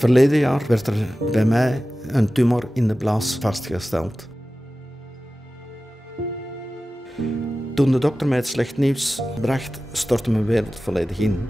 Verleden jaar werd er bij mij een tumor in de blaas vastgesteld. Toen de dokter mij het slecht nieuws bracht, stortte mijn wereld volledig in.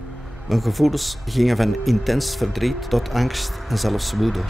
Mijn gevoelens gingen van intens verdriet tot angst en zelfs woede.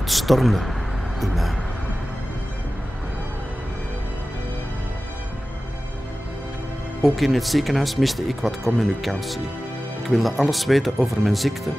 Het stormde in mij. Ook in het ziekenhuis miste ik wat communicatie. Ik wilde alles weten over mijn ziekte,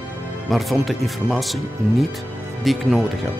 maar vond de informatie niet die ik nodig had.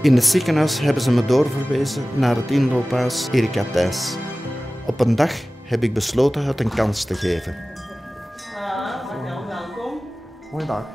In het ziekenhuis hebben ze me doorverwezen naar het inloophuis Erika Thijs. Op een dag heb ik besloten het een kans te geven. Ah, welkom. Goeiedag.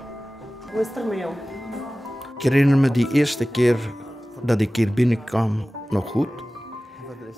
Hoe is het ermee om? Ik herinner me die eerste keer dat ik hier binnenkwam nog goed.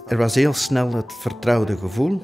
Er was heel snel het vertrouwde gevoel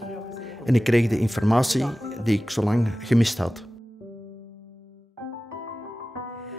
en ik kreeg de informatie die ik zo lang gemist had.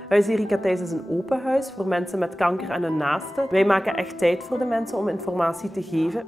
Huis Erika Thijs is een open huis voor mensen met kanker en hun naasten. Wij maken echt tijd voor de mensen om informatie te geven.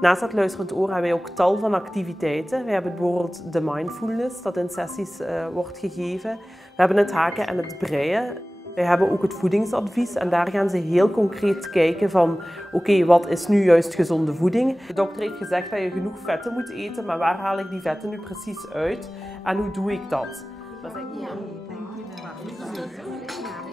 Naast dat luisterend oor hebben wij ook tal van activiteiten. We hebben bijvoorbeeld de mindfulness, dat in sessies uh, wordt gegeven. We hebben het haken en het breien. Wij hebben ook het voedingsadvies en daar gaan ze heel concreet kijken van oké, wat is nu juist gezonde voeding? De dokter heeft gezegd dat je genoeg vetten moet eten, maar waar haal ik die vetten nu precies uit en hoe doe ik dat? dat is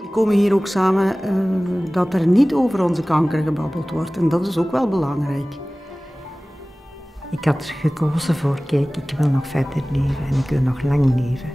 we komen hier ook samen uh, dat er niet over onze kanker gebabbeld wordt en dat is ook wel belangrijk. Ik had gekozen voor, kijk, ik wil nog verder leven en ik wil nog lang leven.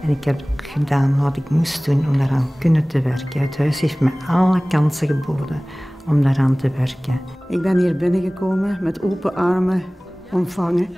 En ik heb gedaan wat ik moest doen om daaraan kunnen te werken. Het huis heeft me alle kansen geboden om daaraan te werken. Ik ben hier binnengekomen met open armen ontvangen.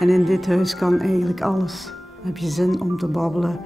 En in dit huis kan eigenlijk alles. Heb je zin om te babbelen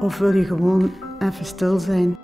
of wil je gewoon even stil zijn?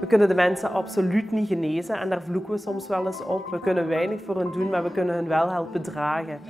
We kunnen de mensen absoluut niet genezen en daar vloeken we soms wel eens op. We kunnen weinig voor hen doen, maar we kunnen hen wel helpen dragen.